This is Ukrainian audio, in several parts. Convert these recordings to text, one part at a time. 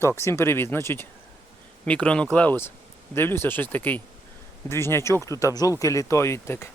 Так, всім привіт. Значить, мікронуклеус. Дивлюся, щось такий двіжнячок, тут а бджолки літають так.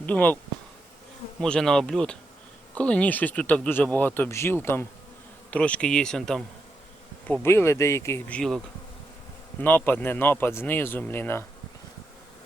Думав, може на обльот. Коли ні, щось тут так дуже багато бджіл, там трошки є, он там побили деяких бджілок. Напад, не напад, знизу, бліна.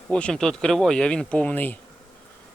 В общем-то відкриваю, а він повний,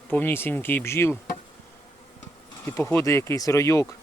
повнісінький бджіл. І походу якийсь ройок.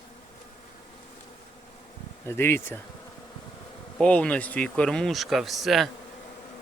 Дивіться, повністю і кормушка, все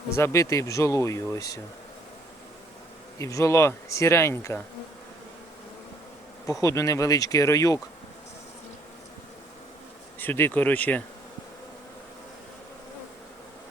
забитий бджолою ось. І бджола сіренька. Походу невеличкий ройок. Сюди, коротше,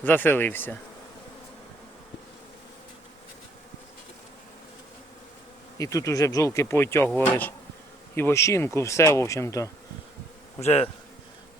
заселився. І тут уже бджолки поотягували ж і вощинку, все, в общем-то. Вже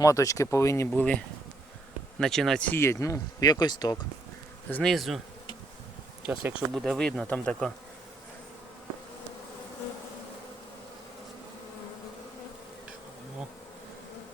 маточки повинні були починати сіяти, ну, якось так. Знизу, зараз якщо буде видно, там така.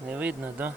Не видно, да?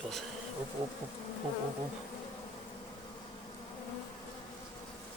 Зараз. Оп, оп, оп, оп, оп, оп.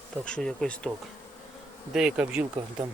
Так що якось так. Деяка бджілка там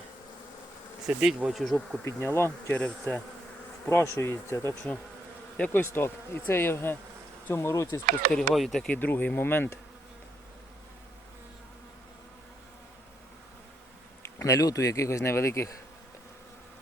сидить, бачу, жопку підняла, черевце впрашується, так що якось так. І це я вже в цьому році спостерігаю такий другий момент. Нальоту якихось невеликих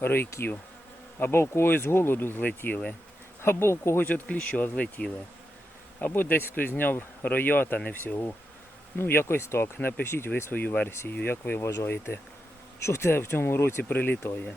ройків. Або в когось з голоду злетіли, або в когось від кліща злетіли. Або десь хтось зняв роя, не всього. Ну, якось так. Напишіть ви свою версію, як ви вважаєте. Що це в цьому році прилітає?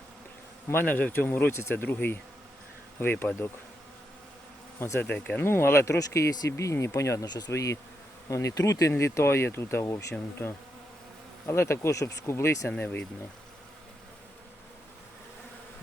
У мене вже в цьому році це другий випадок. Оце таке. Ну, але трошки є і бійні, понятно, що свої вон і трутин літає тут, а в общем-то. Але також, щоб скублися, не видно.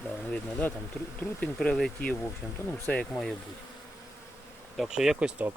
Да, не видно, да? там трутень прилетів, в общем-то, ну все як має бути. Так що якось так.